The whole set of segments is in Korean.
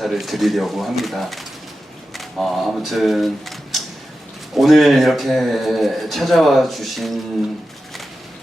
인사를 드리려고 합니다. 어, 아무튼 오늘 이렇게 찾아와 주신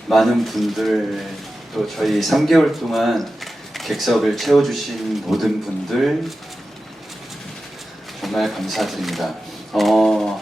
많은 분들 또 저희 3개월 동안 객석을 채워주신 모든 분들 정말 감사드립니다. 어,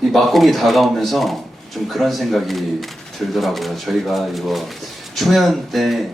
이 막공이 다가오면서 좀 그런 생각이 들더라고요. 저희가 이거 초연 때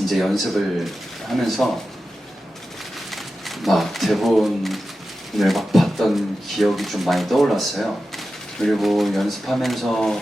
이제 연습을 하면서 막 대본을 막 봤던 기억이 좀 많이 떠올랐어요. 그리고 연습하면서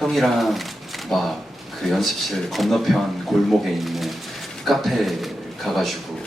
형이랑 막 그 연습실 건너편 골목에 있는 카페 가가지고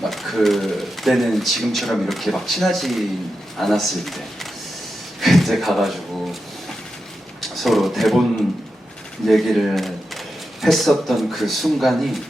막 그때는 지금처럼 이렇게 막 친하지 않았을 때 그때 가가지고 서로 대본 얘기를 했었던 그 순간이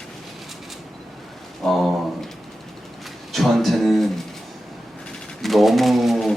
어 저한테는 너무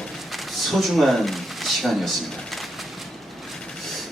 소중한 시간이었습니다.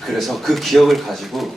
그래서 그 기억을 가지고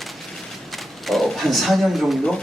어, 한 4년 정도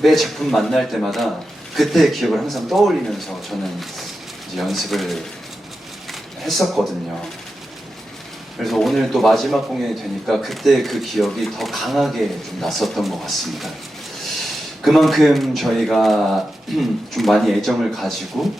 매 작품 만날 때마다 그때의 기억을 항상 떠올리면서 저는 연습을 했었거든요. 그래서 오늘 또 마지막 공연이 되니까 그때 그 기억이 더 강하게 좀 났었던 것 같습니다. 그만큼 저희가 좀 많이 애정을 가지고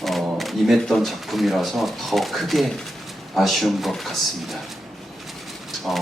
어, 임했던 작품이라서 더 크게 아쉬운 것 같습니다. 어,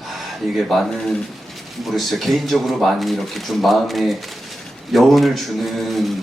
하, 이게 많은 모르겠어요. 개인적으로 많이 이렇게 좀 마음에 여운을 주는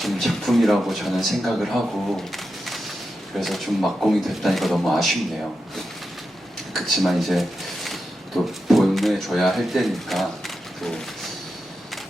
좀 작품이라고 저는 생각을 하고 그래서 좀 막공이 됐다니까 너무 아쉽네요. 그렇지만 이제 또 보내줘야 할 때니까 또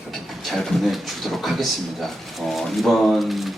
이렇게 잘 보내주도록 하겠습니다. 어, 이번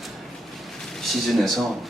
시즌에서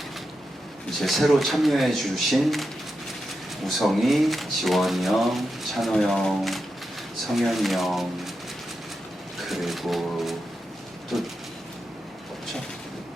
이제 새로 참여해 주신 우성이, 지원이 형, 찬호 형, 성현이 형 그리고 또 없죠?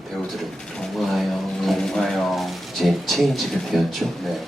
배우들은 동화영 동화 형, 이제 체인지를 배웠죠. 네.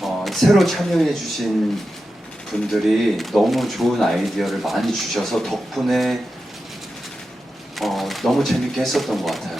어, 새로 참여해 주신 분들이 너무 좋은 아이디어를 많이 주셔서 덕분에 어, 너무 재밌게 했었던 것 같아요.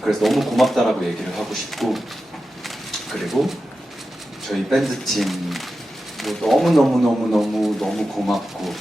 그래서 너무 고맙다라고 얘기를 하고 싶고 그리고 저희 밴드팀 뭐 너무 너무 너무 너무 너무 고맙고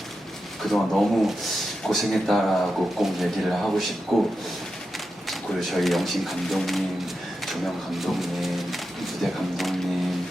그동안 너무 고생했다라고 꼭 얘기를 하고 싶고 그리고 저희 영신 감독님, 조명 감독님, 무대 감독님,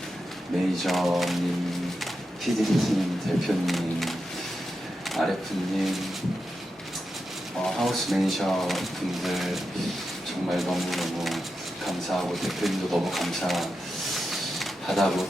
메이저님, 피디님, 대표님, 아레프님, 어, 하우스 매니저 분들 정말 너무너무 감사하고 대표님도 너무 감사하다고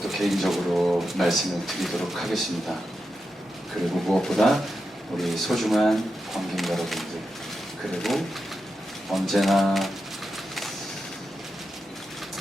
또 개인적으로 말씀을 드리도록 하겠습니다. 그리고 무엇보다 우리 소중한 관객 여러분들 그리고 언제나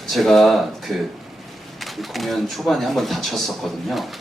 제가 그 공연 초반에 한번 다쳤었거든요.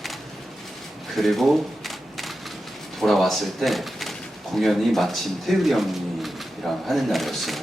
그리고 돌아왔을 때 공연이 마침 태율이 형이랑 하는 날이었어요.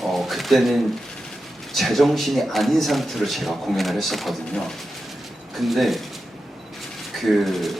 어, 그때는 제정신이 아닌 상태로 제가 공연을 했었거든요. 근데 그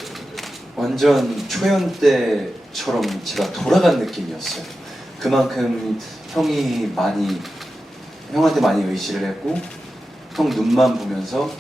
완전 초연 때처럼 제가 돌아간 느낌이었어요. 그만큼 형이 많이 형한테 많이 의지를 했고 형 눈만 보면서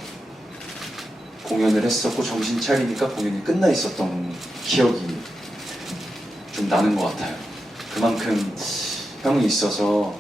공연을 했었고 정신 차리니까 공연이 끝나 있었던 기억이 좀 나는 것 같아요. 그만큼 형이 있어서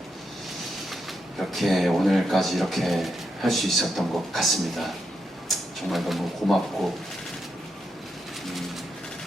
이렇게 오늘까지 이렇게 할 수 있었던 것 같습니다. 정말 너무 고맙고 음,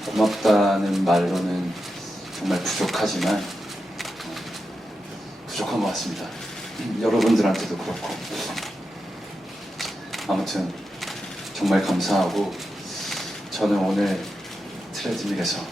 고맙다는 말로는 정말 부족하지만 어, 부족한 것 같습니다. 여러분들한테도 그렇고 아무튼 정말 감사하고 저는 오늘 트레드밀에서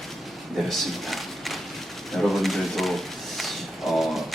내렸습니다. 여러분들도 어,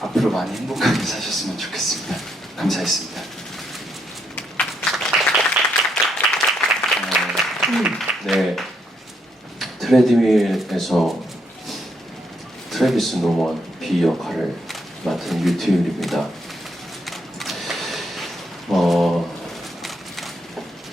앞으로 많이 행복하게 사셨으면 좋겠습니다. 감사했습니다. 네. 트레드밀에서 트래비스 노먼 B 역할을 맡은 유태율입니다. 어,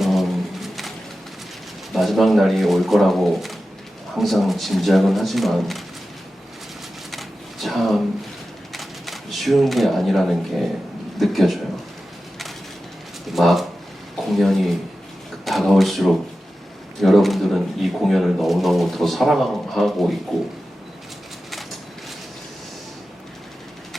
이런 마지막 날이 올 거라고 항상 짐작은 하지만 참 쉬운 게 아니라는 게 느껴져요. 막 공연이 다가올수록 여러분들은 이 공연을 너무너무 더 사랑하고 있고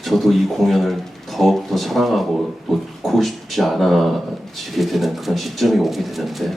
저도 이 공연을 더욱더 사랑하고 놓고 싶지 않아지게 되는 그런 시점이 오게 되는데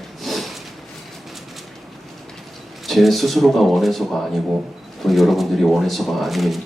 제 스스로가 원해서가 아니고 또 여러분들이 원해서가 아닌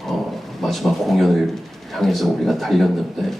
어, 마지막 공연을 향해서 우리가 달렸는데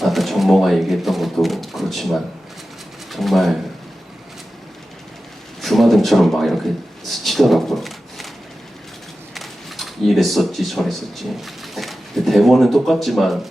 아까 정모가 얘기했던 것도 그렇지만 정말 주마등처럼 막 이렇게 스치더라고요. 이랬었지 저랬었지. 대본은 똑같지만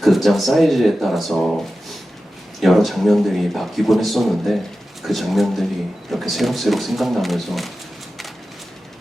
극장 사이즈에 따라서 여러 장면들이 바뀌곤 했었는데 그 장면들이 이렇게 새록새록 생각나면서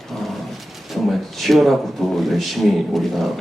아, 정말 치열하고도 열심히 우리가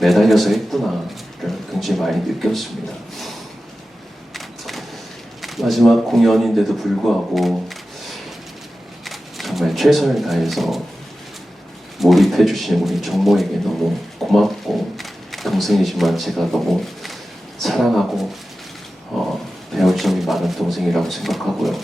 매달려서 했구나를 굉장히 많이 느꼈습니다. 마지막 공연인데도 불구하고 정말 최선을 다해서 몰입해주신 우리 정모에게 너무 고맙고 동생이지만 제가 너무 사랑하고 어, 점이 많은 동생이라고 생각하고요.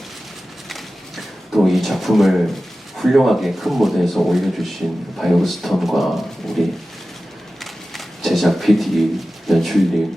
또 이 작품을 훌륭하게 큰 무대에서 올려주신 바이오스톤과 우리 제작 PD, 연출님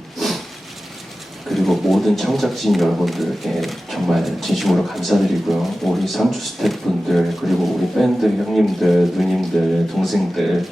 그리고 모든 창작진 여러분들께 정말 진심으로 감사드리고요. 우리 상주 스태프분들 그리고 우리 밴드 형님들, 누님들, 동생들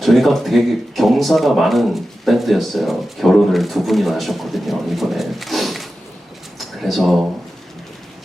저희가 되게 경사가 많은 밴드였어요. 결혼을 두 분이나 하셨거든요 이번에. 그래서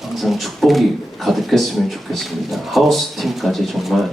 항상 축복이 가득했으면 좋겠습니다. 하우스 팀까지 정말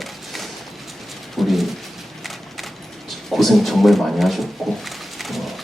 우리 고생 정말 많이 하셨고 어,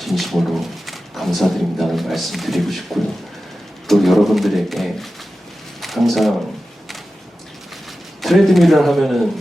진심으로 감사드립니다는 말씀 드리고 싶고요. 또 여러분들에게 항상 트레드밀을 하면은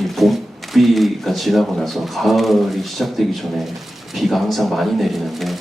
이 봄비가 지나고 나서 가을이 시작되기 전에 비가 항상 많이 내리는데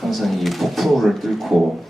항상 이 폭풍우를 뚫고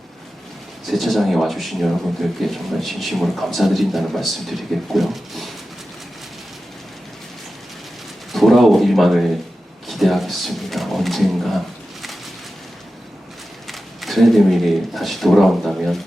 세차장에 와주신 여러분들께 정말 진심으로 감사드린다는 말씀 드리겠고요. 돌아오기만을 기대하겠습니다. 언젠가 트레드밀이 다시 돌아온다면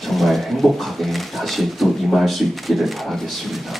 정말 행복하게 다시 또 임할 수 있기를 바라겠습니다.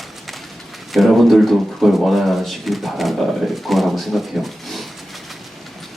여러분들도 그걸 원하시길 바랄 거라고 생각해요.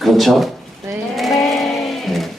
그렇죠? 네.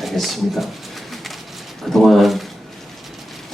알겠습니다. 그동안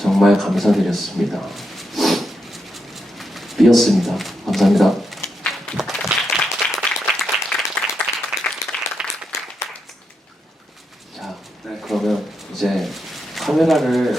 정말 감사드렸습니다. 삐었습니다. 감사합니다. 자, 네. 그러면 이제 카메라를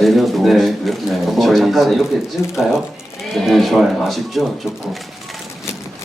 내려놓으시고요. 네, 네, 한번 저희 잠깐 이제- 이렇게 찍을까요? 네, 좋아요. 아쉽죠? 조금.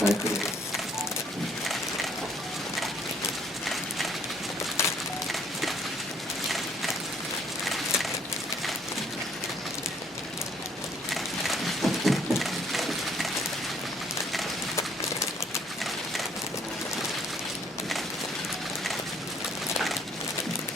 마이크를.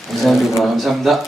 감사합니다. 감사합니다.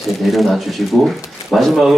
이제 내려놔 주시고 마지막으로